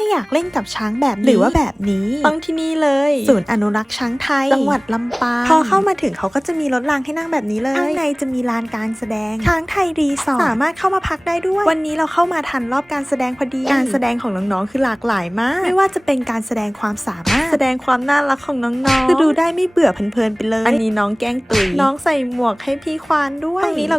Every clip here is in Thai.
ถ้าอยากเล่นกับช้างแบบนี้หรือว่าแบบนี้ต้องที่นี่เลย ศูนย์อนุรักษ์ช้างไทย จังหวัดลำปางพอเข้ามาถึงเขาก็จะมีรถรางให้นั่งแบบนี้เลยข้างในจะมีลานการแสดงช้างไทยรีสอร์ทสามารถเข้ามาพักได้ด้วย วันนี้เราเข้ามาทันรอบการแสดงพอดี การแสดงของน้องๆคือหลากหลายมาก ไม่ว่าจะเป็นการแสดงความสามารถ แสดงความน่ารักของน้องๆคือดูได้ไม่เบื่อเพลินๆไปเลย อันนี้น้องแกล้งตุยน้องใส่หมวกให้พี่ควานด้วยตรงนี้เรา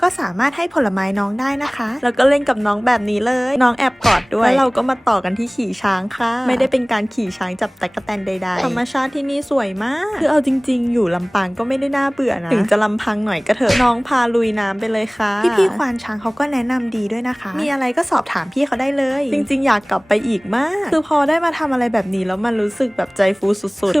ก็สามารถให้ผลไม้น้องได้นะคะ แล้วก็เล่นกับน้องแบบนี้เลย น้องแอบกอดด้วยแล้วเราก็มาต่อกันที่ขี่ช้างค่ะ ไม่ได้เป็นการขี่ช้างจับตะกะแตนใดๆ ธรรมชาติที่นี่สวยมาก คือเอาจริง ๆ อยู่ลำปางก็ไม่ได้น่าเบื่อนะ ถึงจะลำพังหน่อยก็เถอะ น้องพาลุยน้ำไปเลยค่ะ พี่พี่ๆควานช้างเขาก็แนะนำดีด้วยนะคะ มีอะไรก็สอบถามพี่เขาได้เลย จริง ๆ อยากกลับไปอีกมาก คือพอได้มาทำอะไรแบบนี้แล้วมันรู้สึกแบบใจฟูสุดๆ คื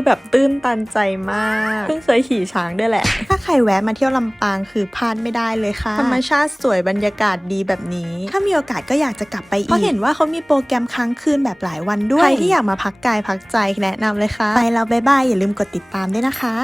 อแบบตื้นตันใจมาก เพิ่งเคยขี่ช้างด้วยแหละ ถ้าใครแวะมาเที่ยวลำปางคือพลาดไม่ได้เลยค่ะ ธรรมชาติสวยบรรยากาศดีแบบนี้ ถ้ามีโอกาสก็อยากจะกลับไปอีกเพราะเห็นว่าเขามีโปรแกรมค้างคืนแบบหลายวันด้วย ใครที่อยากมาพักกายพักใจแนะนำเลยค่ะ ไปแล้วบ๊ายบายอย่าลืมกดติดตามด้วยนะคะ